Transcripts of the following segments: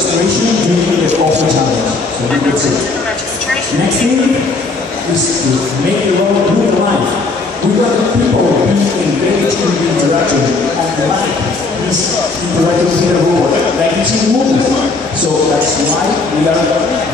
registration the challenge. So see. Next thing is to make the road look alive. We got the people being engaged in the interaction on the line. This interaction with the road, like you see movement. So that's why we are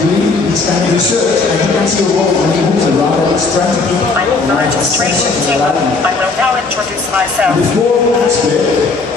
doing this kind of research. And you can see a road when it moves around, it's trying to keep I hold the registration ticket. I will now introduce myself. fourth aspect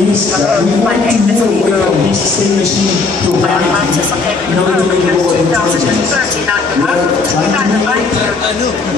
is that we want to move away from this same machine to I am reality participating in order to make the world intelligent. 2013 at We are trying to make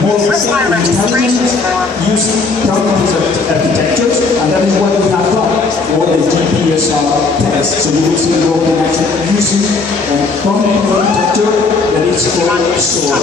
more Where's my registration intelligent using cognitive architectures, and that is what we have done for the GPSR test. So you will see the in action using a cognitive architecture that is called SOAR.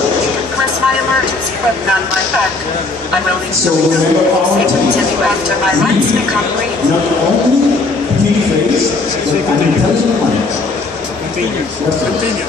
Press my emergency button on my back. I will leave So the remember our continue after my lights become green. Not only pretty face, but an intelligent mind. Continue. Continue.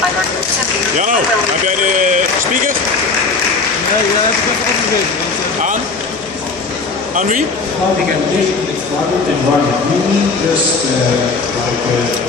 I will continue. Jano, I will heb jij de speakers? Nee, ja, heb ik even opgegeven. Want, Aan? Aan? How we can get it started and run it. We need just uh, like uh,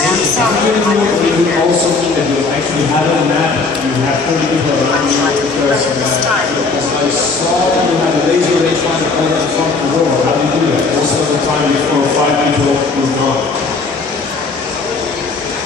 I am sorry, I will It be will here. also mean that you actually have a map, you have 30 people around you because uh, as I saw you had a laser range finder point in front of the door. How do you do that? Most of the time before five people will gone.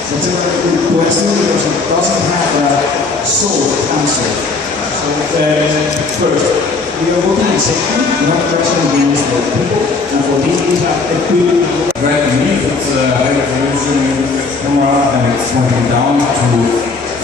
That's a very good question because it doesn't have a soul answer. So uh, first, we are working in safety, not pressure against the people, and for this we have equipped Very unique. It's a high resolution camera and it's pointing down to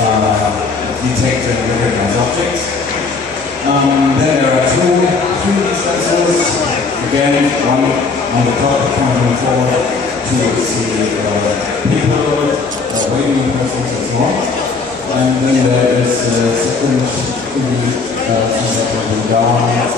uh, detect and recognize objects. Um, then there are two 3D sensors. Again, one on the top pointing forward to see uh, people, uh, waiting persons and so on. And then there is a second 3D uh, down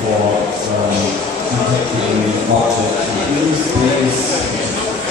for detecting objects in space.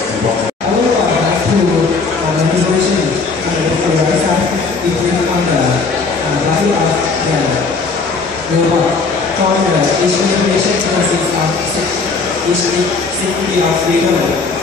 and what I would like to uh, manipulation on the right side, it is on the uh, body of the robot. For the each manipulation consists of six, each six degree of freedom,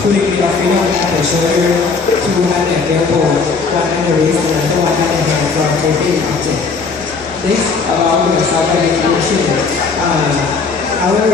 two degree of freedom at the shoulder, two at the elbow, one at the wrist, and another one at the hand from rotating object. This software manipulation. Uh, our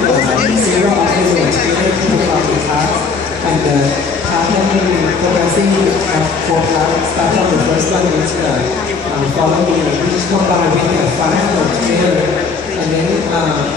provide zero perform the task, and the of four tasks. Start the first one is the uh, following, which combined with the together, and then uh,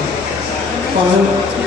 follow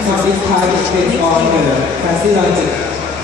for this task is based on the passive logic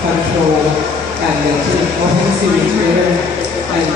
control and the open series together, and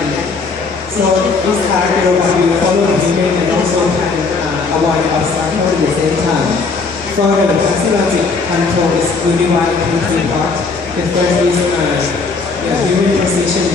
so this time will will follow the movement and also can uh, avoid obstacle at the same time. For the fuzzy logic control is divide into three parts. The first is uh, the human position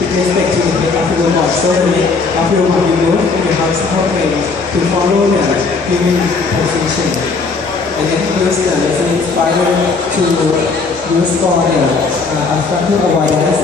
with respect to the head of the robot. So the neck of the robot will move in the horizontal to follow the human position. And then use the listening spider to use for the uh, obstacle avoidance.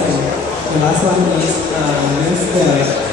The last one is uh, use the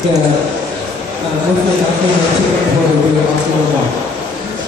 the uh, movement of the to control the wheel of the robot.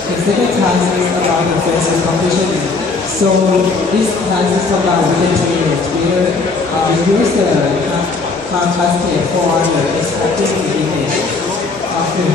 The second task is about the face recognition. So this task is about training. Where uh, we use the contrast for the the image of the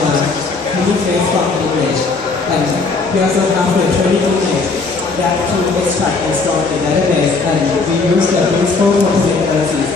uh, from the image. And we also have the training that to extract and store the database. And we use the principal component analysis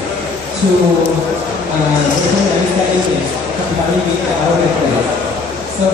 to uh, recognize the image combining with the algorithm. So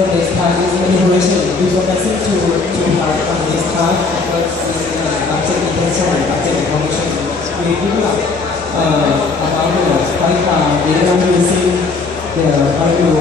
the next part is manipulation. To to part on this part. First is uh, detection and. We develop uh, about the Python data using the Python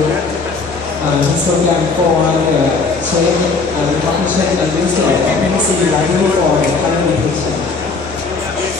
uh, histogram for the shape and recognition and use the OpenCV library for the color detection.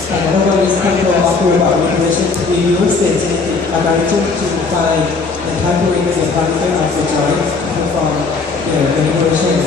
Another one is control of robot manipulation. We use the genetic algorithm to find and calculate the parameter of the joint to perform the manipulation.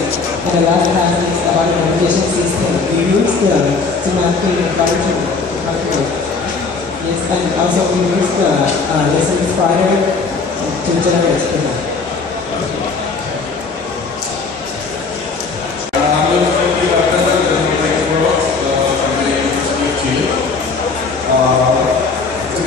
And the last task is about the manipulation system. We use the semantic to calculate. Yes, and also we use the uh, lesson spider to generate schema.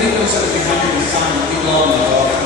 main concept behind the design of the law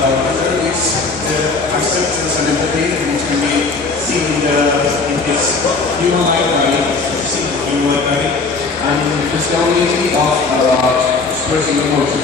uh, is the acceptance and empathy, which can be seen in, the, in this human seen in human library, and the ability of uh, expressing emotion.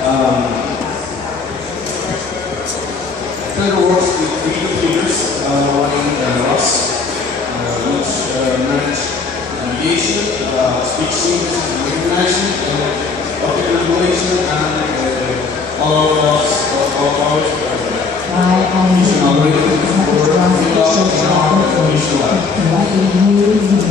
Um,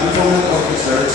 Internet of Research,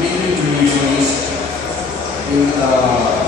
mainly introduces in uh,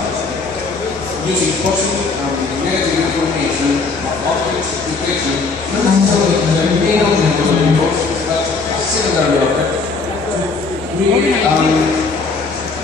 using positive and negative information of object detection, not necessarily the main object of the report, but a secondary object, to create um,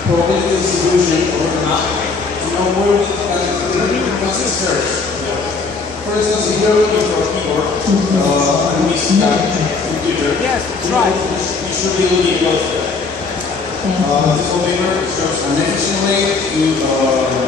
probability distribution or a map to know where we can what's the search. For for uh, computer, yes, right. you should be looking closer. Uh, this paper shows an efficient way to uh,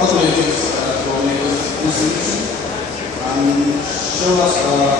calculate this uh, probability distribution and show us uh,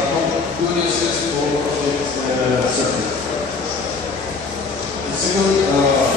good is for uh, circuit. The second uh,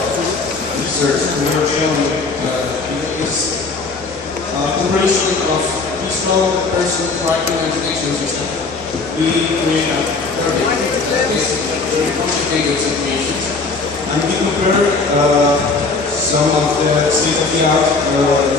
research we are showing uh, is uh, preparation of peaceful person tracking education system. We create a very basic, complicated situations, and we compare uh, some of the state-of-the-art uh,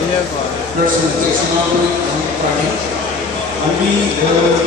person detection algorithm and tracking, and we uh,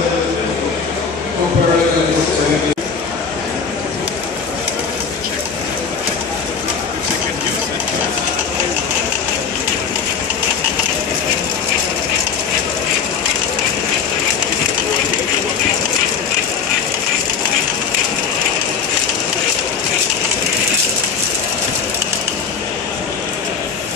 compare it with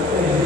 uh,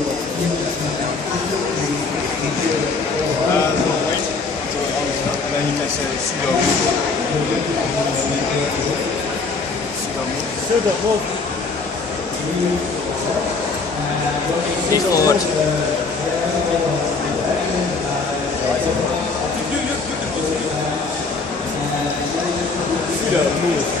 Chegamos.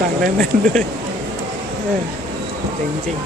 สั่งได้แม่นด้วยเจ๋งจริง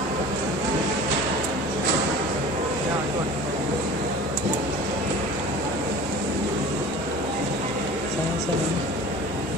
ช้าช้า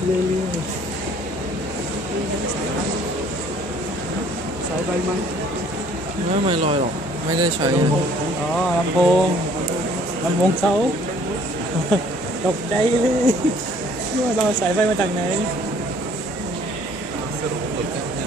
เรื่อยๆสายไฟไหมไม่ไม่ลอยหรอก ไม่ได้ใช้อ๋อลำโพงลำโพงเขาตกใจเลยว่าเราสายไฟมาจากไหน 그런 걸까 그냥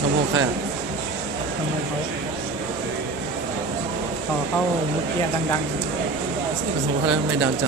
정복해요 ทำไมเขาต่อเข้าเมื่อกี้ดัง 정복하려면 많이 남자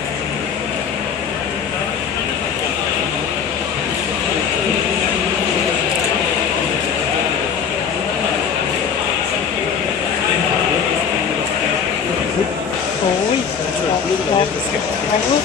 ๆ ออกออกออกลูก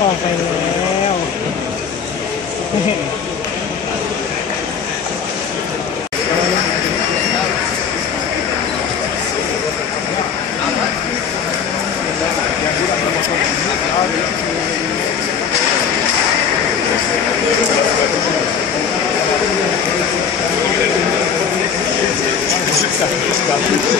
ออกไปแล้ว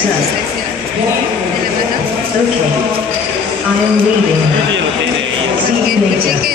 Okay, I am leaving. See you later.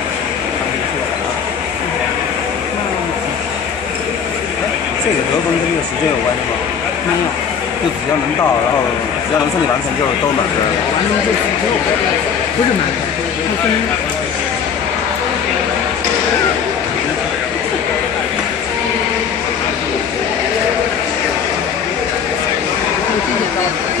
这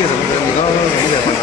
个怎么？你刚刚说怎么给换的？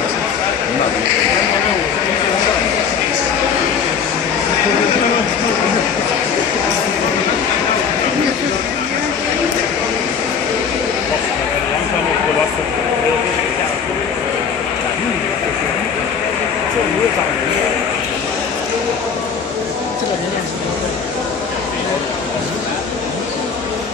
怎么的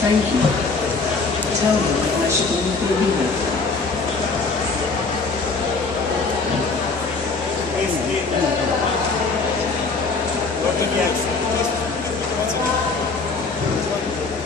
Thank you. Tell me if I should leave the room.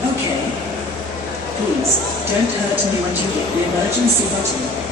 Okay. Please, don't hurt me when you hit the emergency button.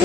ไป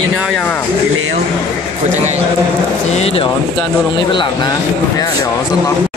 กินข้าวยังอะกินแล้วกดยังไง นี่เดี๋ยวจานดูตรงนี้เป็นหลักนะเนี่ยเดี๋ยวสต็อป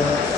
Yeah.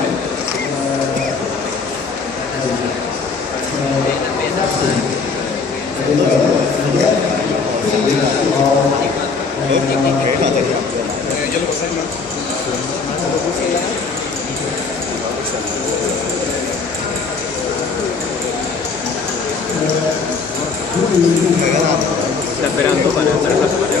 Está esperando para entrar a la secundaria.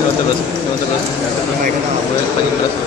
No te los, no te los, no hay nada, puedes pedir brazo.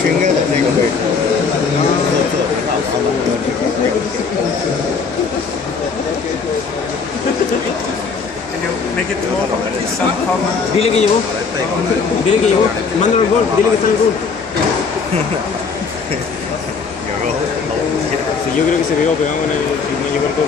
Can you make it more some comment? Dile que llegó. Dile que llegó. Mándalo el gol. Dile que está el gol. Sí, yo creo que se pegó pegado en el. Si no llegó el gol.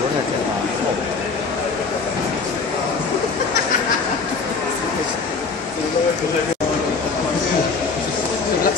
Se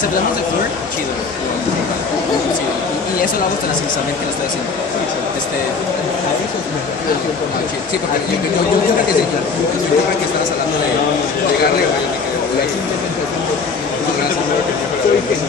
hablamos de Flor, chido. Sí, y, y eso lo hago transversalmente que lo estoy haciendo. Este. ah, Sí, porque yo, yo, yo, yo creo que sí. Yo, creo que estabas hablando de llegarle o alguien que to introduce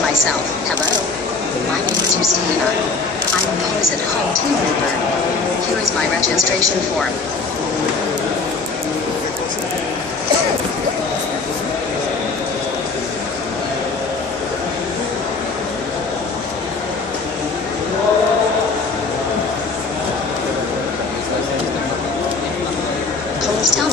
myself. Hello. My name is Justina. I'm at home team member. Here is my registration form.